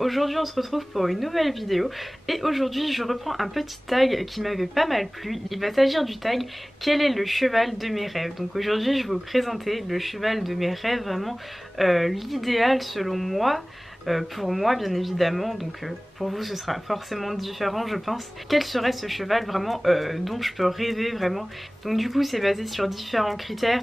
aujourd'hui on se retrouve pour une nouvelle vidéo et aujourd'hui je reprends un petit tag qui m'avait pas mal plu. Il va s'agir du tag quel est le cheval de mes rêves? Donc aujourd'hui je vais vous présenter le cheval de mes rêves, vraiment euh, l'idéal selon moi. Euh, pour moi bien évidemment donc euh, pour vous ce sera forcément différent je pense. Quel serait ce cheval vraiment euh, dont je peux rêver vraiment? Donc du coup c'est basé sur différents critères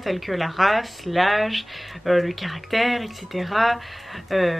tels que la race, l'âge, le caractère etc.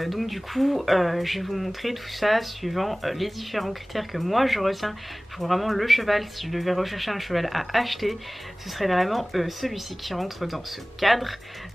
donc du coup je vais vous montrer tout ça suivant les différents critères que moi je retiens pour vraiment le cheval. Si je devais rechercher un cheval à acheter ce serait vraiment celui-ci qui rentre dans ce cadre.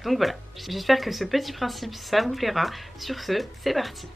Donc voilà j'espère que ce petit principe ça vous plaira. Sur ce c'est parti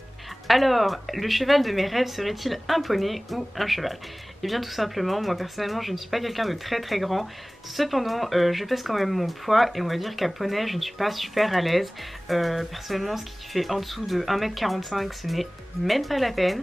alors, le cheval de mes rêves serait-il un poney ou un cheval? Eh bien tout simplement, moi personnellement je ne suis pas quelqu'un de très très grand, cependant euh, je pèse quand même mon poids et on va dire qu'à poney je ne suis pas super à l'aise. Euh, personnellement ce qui fait en dessous de 1m45 ce n'est même pas la peine.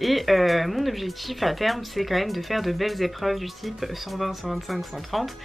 Et euh, mon objectif à terme c'est quand même de faire de belles épreuves du type 120, 125, 130.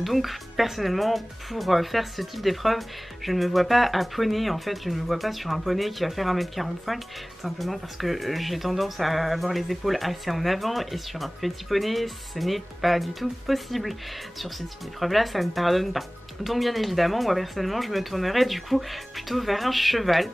donc personnellement pour faire ce type d'épreuve je ne me vois pas à poney en fait je ne me vois pas sur un poney qui va faire 1m45 simplement parce que j'ai tendance à avoir les épaules assez en avant et sur un petit poney ce n'est pas du tout possible. Sur ce type d'épreuve là ça ne pardonne pas. Donc bien évidemment moi personnellement je me tournerais du coup plutôt vers un cheval.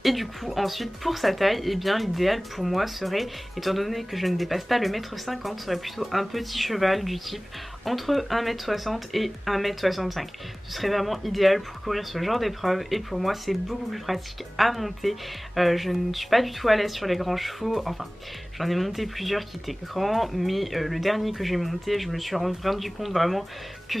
Et du coup ensuite pour sa taille, et eh bien l'idéal pour moi serait, étant donné que je ne dépasse pas le mètre 50, serait plutôt un petit cheval du type entre 1m60 et 1m65. Ce serait vraiment idéal pour courir ce genre d'épreuve et pour moi c'est beaucoup plus pratique à monter. Euh, je ne suis pas du tout à l'aise sur les grands chevaux, enfin j'en ai monté plusieurs qui étaient grands mais euh, le dernier que j'ai monté je me suis rendu compte vraiment que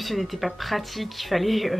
ce n'était pas pratique, il fallait euh,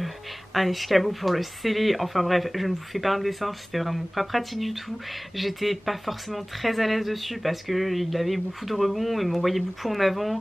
un escabeau pour le sceller, enfin bref je ne vous fais pas un dessin, c'était vraiment pas pratique du tout. J'étais pas forcément très à l'aise dessus parce qu'il avait beaucoup de rebonds, il m'envoyait beaucoup en avant.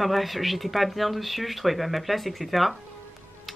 Enfin bref, j'étais pas bien dessus, je trouvais pas ma place, etc.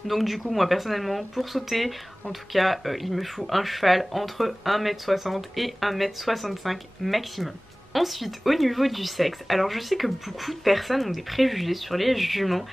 Donc du coup moi personnellement pour sauter en tout cas euh, il me faut un cheval entre 1m60 et 1m65 maximum. Ensuite, au niveau du sexe, alors je sais que beaucoup de personnes ont des préjugés sur les juments.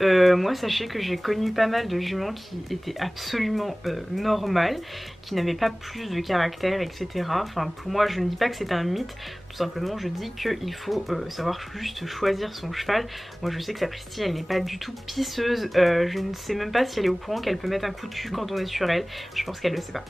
Euh, moi, sachez que j'ai connu pas mal de juments qui étaient absolument euh, normales, qui n'avaient pas plus de caractère, etc. Enfin, pour moi, je ne dis pas que c'est un mythe, tout simplement, je dis qu'il faut euh, savoir juste choisir son cheval. Moi, je sais que Sapristi, elle n'est pas du tout pisseuse. je ne sais même pas si elle est au courant qu'elle peut mettre un coup de cul quand on est sur elle. Je pense qu'elle le sait pas.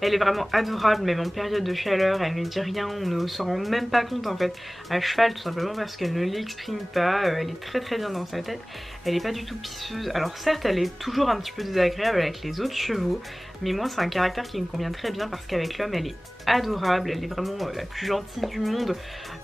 Elle est vraiment adorable même en période de chaleur, elle ne dit rien, on ne se rend même pas compte en fait à cheval tout simplement parce qu'elle ne l'exprime pas, euh, elle est très très bien dans sa tête, elle est pas du tout pisseuse. Alors certes elle est toujours un petit peu désagréable avec les autres chevaux, mais moi c'est un caractère qui me convient très bien parce qu'avec l'homme elle est adorable, elle est vraiment euh, la plus gentille du monde,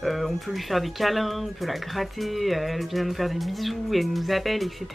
euh, on peut lui faire des câlins, on peut la gratter, elle vient nous faire des bisous, elle nous appelle etc.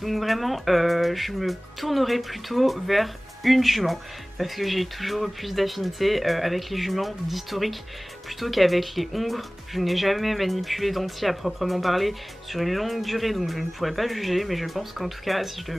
Donc vraiment je me tournerai plutôt vers une jument parce que j'ai toujours plus d'affinité euh, avec les juments d'historique plutôt qu'avec les hongres. Je n'ai jamais manipulé d'anti à proprement parler sur une longue durée donc je ne pourrais pas juger mais je pense qu'en tout cas si je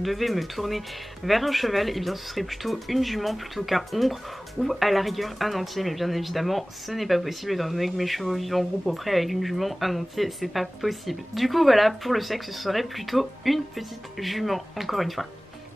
devais me tourner vers un cheval et eh bien ce serait plutôt une jument plutôt qu'un hongre ou à la rigueur un entier mais bien évidemment ce n'est pas possible étant donné que mes chevaux vivent en groupe auprès avec une jument un entier c'est pas possible. Du coup voilà pour le sexe ce serait plutôt une petite jument encore une fois.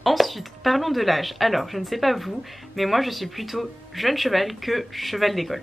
Ensuite, parlons de l'âge. Alors, je ne sais pas vous, mais moi je suis plutôt jeune cheval que cheval d'école.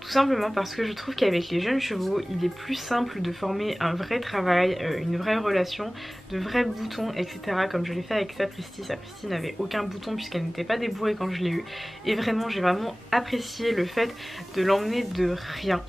Tout simplement parce que je trouve qu'avec les jeunes chevaux, il est plus simple de former un vrai travail, euh, une vraie relation, de vrais boutons, etc. Comme je l'ai fait avec Sapristi. Sapristi n'avait aucun bouton puisqu'elle n'était pas débourrée quand je l'ai eu. Et vraiment, j'ai vraiment apprécié le fait de l'emmener de rien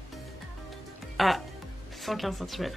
à 115 cm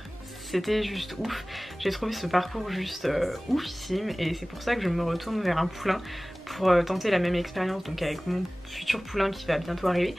c'était juste ouf. J'ai trouvé ce parcours juste euh, oufissime et c'est pour ça que je me retourne vers un poulain pour euh, tenter la même expérience donc avec mon futur poulain qui va bientôt arriver.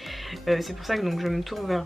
Euh, c'est pour ça que donc je me tourne vers,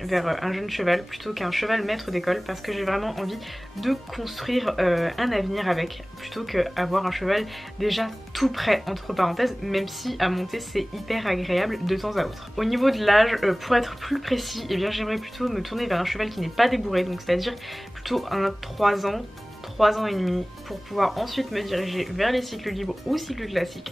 vers un jeune cheval plutôt qu'un cheval maître d'école parce que j'ai vraiment envie de construire un avenir avec plutôt qu'avoir un cheval déjà tout prêt entre parenthèses même si à monter c'est hyper agréable de temps à autre. Au niveau de l'âge, pour être plus précis, et eh bien j'aimerais plutôt me tourner vers un cheval qui n'est pas débourré donc c'est à dire plutôt un 3 ans 3 ans et demi pour pouvoir ensuite me diriger vers les cycles libres ou cycles classiques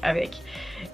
avec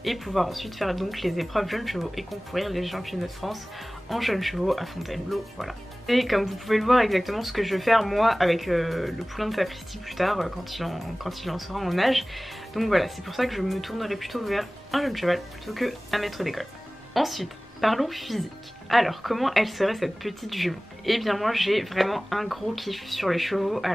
et pouvoir ensuite faire donc les épreuves jeunes chevaux et concourir les championnats de France en jeunes chevaux à Fontainebleau, voilà. Et comme vous pouvez le voir exactement ce que je vais faire moi avec euh, le poulain de Sapristi plus tard euh, quand, il en, quand il en sera en âge. Donc voilà, c'est pour ça que je me tournerai plutôt vers un jeune cheval plutôt qu'un maître d'école. Ensuite, parlons physique. Alors, comment elle serait cette petite jument? Eh bien moi j'ai vraiment un gros kiff sur les chevaux à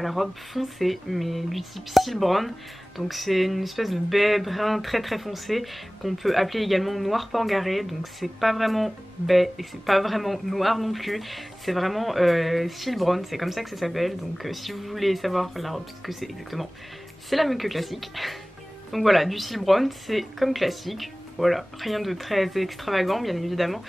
la robe foncée, mais du type Silbron. Donc c'est une espèce de baie brun très très foncé qu'on peut appeler également noir pangaré. Donc c'est pas vraiment baie et c'est pas vraiment noir non plus. C'est vraiment euh, Silbron, c'est comme ça que ça s'appelle. Donc euh, si vous voulez savoir la robe ce que c'est exactement, c'est la même que classique. Donc voilà, du Silbron, c'est comme classique. Voilà, rien de très extravagant bien évidemment.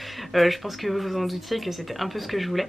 Euh, je pense que vous vous en doutiez que c'était un peu ce que je voulais.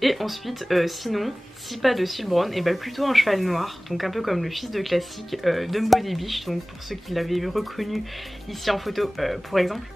Et ensuite, euh, sinon, si pas de Silbron, et bah plutôt un cheval noir, donc un peu comme le fils de classique euh, Dumbo Biches, donc pour ceux qui l'avaient reconnu ici en photo pour exemple.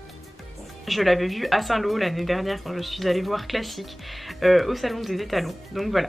Je l'avais vu à Saint-Lô l'année dernière quand je suis allée voir Classique au salon des étalons. Donc voilà,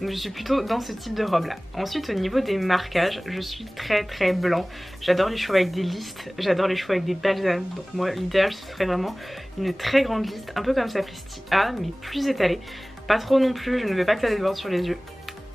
donc je suis plutôt dans ce type de robe là. Ensuite au niveau des marquages, je suis très très blanc. J'adore les chevaux avec des listes, j'adore les chevaux avec des balsames. Donc moi l'idéal ce serait vraiment une très grande liste, un peu comme sa Presti A mais plus étalée. Pas trop non plus, je ne veux pas que ça déborde sur les yeux.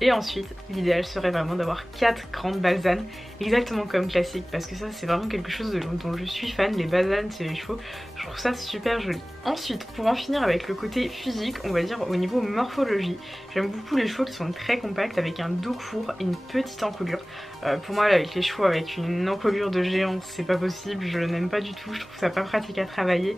Et ensuite, l'idéal serait vraiment d'avoir 4 grandes balsanes, exactement comme classique, parce que ça c'est vraiment quelque chose dont je suis fan, les balsanes c'est les chevaux, je trouve ça super joli. Ensuite, pour en finir avec le côté physique, on va dire au niveau morphologie, j'aime beaucoup les chevaux qui sont très compacts avec un dos court et une petite encolure. Euh, pour moi, avec les chevaux avec une encolure de géant, c'est pas possible, je n'aime pas du tout, je trouve ça pas pratique à travailler.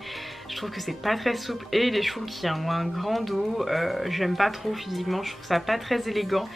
Je trouve que c'est pas très souple et les chevaux qui ont un grand dos, euh, j'aime pas trop physiquement, je trouve ça pas très élégant.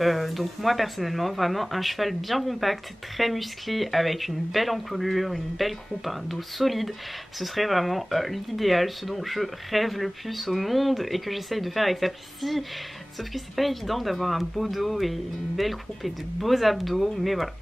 Euh, donc moi personnellement, vraiment un cheval bien compact, très musclé, avec une belle encolure, une belle croupe, un dos solide, ce serait vraiment l'idéal, ce dont je rêve le plus au monde et que j'essaye de faire avec sa précis. Sauf que c'est pas évident d'avoir un beau dos et une belle croupe et de beaux abdos, mais voilà.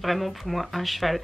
Vraiment pour moi un cheval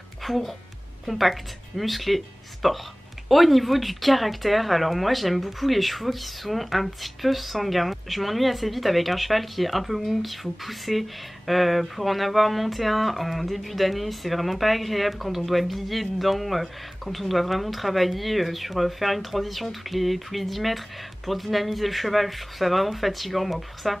court, compact, musclé, sport. Au niveau du caractère, alors moi j'aime beaucoup les chevaux qui sont un petit peu sanguins. Je m'ennuie assez vite avec un cheval qui est un peu mou, qu'il faut pousser. Euh, pour en avoir monté un en début d'année, c'est vraiment pas agréable quand on doit biller dedans, euh, quand on doit vraiment travailler euh, sur faire une transition tous les 10 mètres pour dynamiser le cheval. Je trouve ça vraiment fatigant moi pour ça.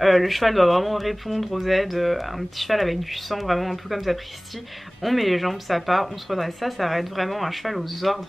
Le cheval doit vraiment répondre aux aides, un petit cheval avec du sang, vraiment un peu comme ça Pristi. On met les jambes, ça part, on se redresse, ça, ça arrête vraiment un cheval aux ordres.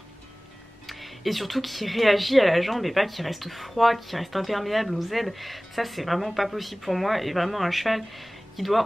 Et surtout qui réagit à la jambe et pas qui reste froid, qui reste imperméable aux aides. Ça c'est vraiment pas possible pour moi et vraiment un cheval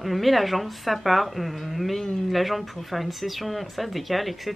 on met la jambe, ça part, on met la jambe pour faire une session, ça se décale, etc.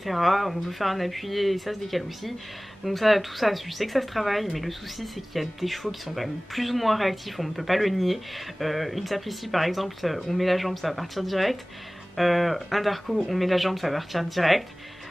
On veut faire un appuyé, ça se décale aussi. Donc ça, tout ça, je sais que ça se travaille, mais le souci c'est qu'il y a des chevaux qui sont quand même plus ou moins réactifs, on ne peut pas le nier. Euh, une sapristi par exemple, on met la jambe, ça va partir direct. Euh, un Darko, on met la jambe, ça va partir direct.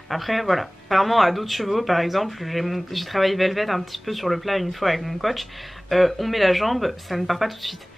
Après voilà, apparemment à d'autres chevaux par exemple, j'ai travaillé Velvet un petit peu sur le plat une fois avec mon coach, euh, on met la jambe, ça ne part pas tout de suite.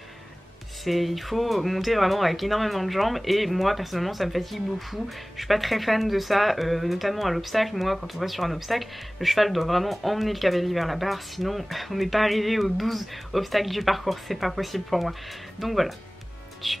Il faut monter vraiment avec énormément de jambes et moi personnellement ça me fatigue beaucoup. Je suis pas très fan de ça, euh, notamment à l'obstacle. Moi quand on va sur un obstacle, le cheval doit vraiment emmener le cavalier vers la barre sinon on n'est pas arrivé aux 12 obstacles du parcours, c'est pas possible pour moi. Donc voilà,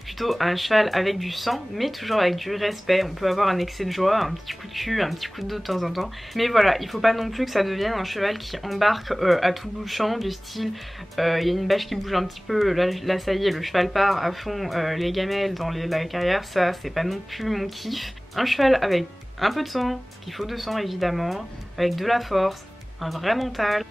plutôt un cheval avec du sang, mais toujours avec du respect. On peut avoir un excès de joie, un petit coup de cul, un petit coup de dos de temps en temps. Mais voilà, il faut pas non plus que ça devienne un cheval qui embarque euh, à tout bout de champ, du style, euh, il y a une bâche qui bouge un petit peu, là, ça y est, le cheval part à fond euh, les gamelles dans la carrière, ça c'est pas non plus mon kiff. Un cheval avec un peu de sang, ce qu'il faut de sang évidemment, avec de la force, un vrai mental,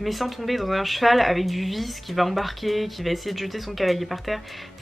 mais sans tomber dans un cheval avec du vice qui va embarquer, qui va essayer de jeter son cavalier par terre.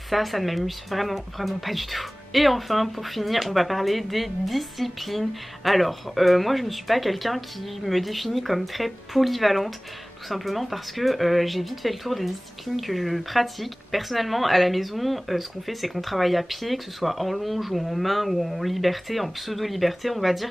Ça, ça ne m'amuse vraiment, vraiment pas du tout. Et enfin, pour finir, on va parler des disciplines. Alors, euh, moi je ne suis pas quelqu'un qui me définit comme très polyvalente, tout simplement parce que euh, j'ai vite fait le tour des disciplines que je pratique. Personnellement, à la maison, euh, ce qu'on fait, c'est qu'on travaille à pied, que ce soit en longe ou en main ou en liberté, en pseudo-liberté, on va dire.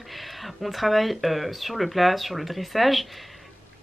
On travaille sur le plat, sur le dressage,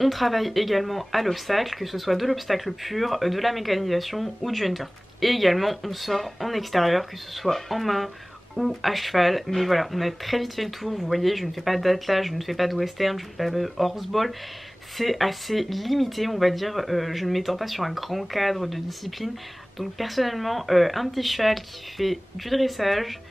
on travaille également à l'obstacle, que ce soit de l'obstacle pur, de la mécanisation ou du hunter. Et également on sort en extérieur, que ce soit en main ou à cheval. Mais voilà, on a très vite fait le tour. Vous voyez, je ne fais pas d'attelage, je ne fais pas de western, je ne fais pas de horseball. C'est assez limité, on va dire. Euh, je ne m'étends pas sur un grand cadre de discipline. Donc personnellement, euh, un petit cheval qui fait du dressage,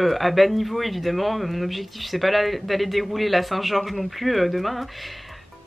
euh, à bas niveau évidemment. Mon objectif c'est pas d'aller dérouler la Saint-Georges non plus demain. Hein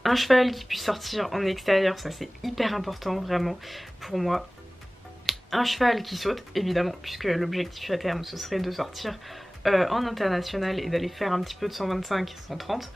un cheval qui puisse sortir en extérieur, ça c'est hyper important vraiment pour moi. Un cheval qui saute, évidemment, puisque l'objectif à terme ce serait de sortir euh, en international et d'aller faire un petit peu de 125 130.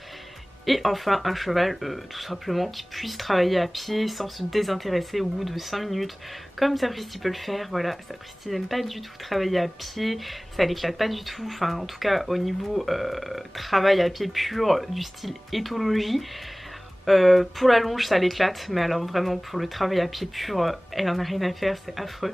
Et enfin un cheval euh, tout simplement qui puisse travailler à pied sans se désintéresser au bout de 5 minutes comme Sapristi peut le faire. Voilà, Sapristi n'aime pas du tout travailler à pied, ça l'éclate pas du tout, enfin en tout cas au niveau euh, travail à pied pur du style éthologie. Euh, pour la longe ça l'éclate mais alors vraiment pour le travail à pied pur elle en a rien à faire, c'est affreux.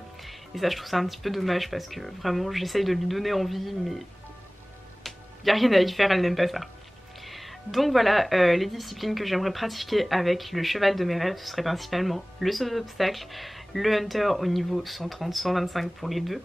Et ça je trouve ça un petit peu dommage parce que vraiment j'essaye de lui donner envie mais il a rien à y faire, elle n'aime pas ça. Donc voilà, euh, les disciplines que j'aimerais pratiquer avec le cheval de mes rêves, ce serait principalement le saut d'obstacle, le hunter au niveau 130-125 pour les deux,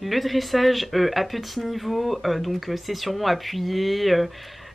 le dressage euh, à petit niveau, euh, donc session appuyée,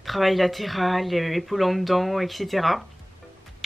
travail latéral, épaule en dedans, etc.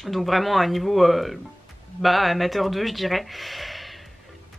Donc vraiment à un niveau bas, amateur 2 je dirais.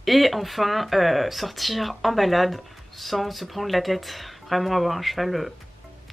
Et enfin, sortir en balade sans se prendre la tête, vraiment avoir un cheval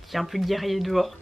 qui est un peu guerrier dehors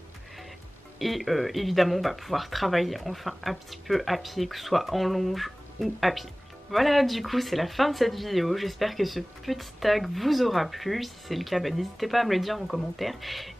et euh, évidemment va pouvoir travailler enfin un petit peu à pied, que ce soit en longe ou à pied. Voilà du coup c'est la fin de cette vidéo, j'espère que ce petit tag vous aura plu, si c'est le cas bah, n'hésitez pas à me le dire en commentaire.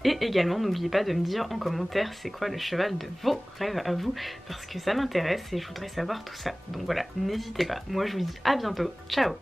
Et également n'oubliez pas de me dire en commentaire c'est quoi le cheval de vos rêves à vous parce que ça m'intéresse et je voudrais savoir tout ça. Donc voilà n'hésitez pas, moi je vous dis à bientôt, ciao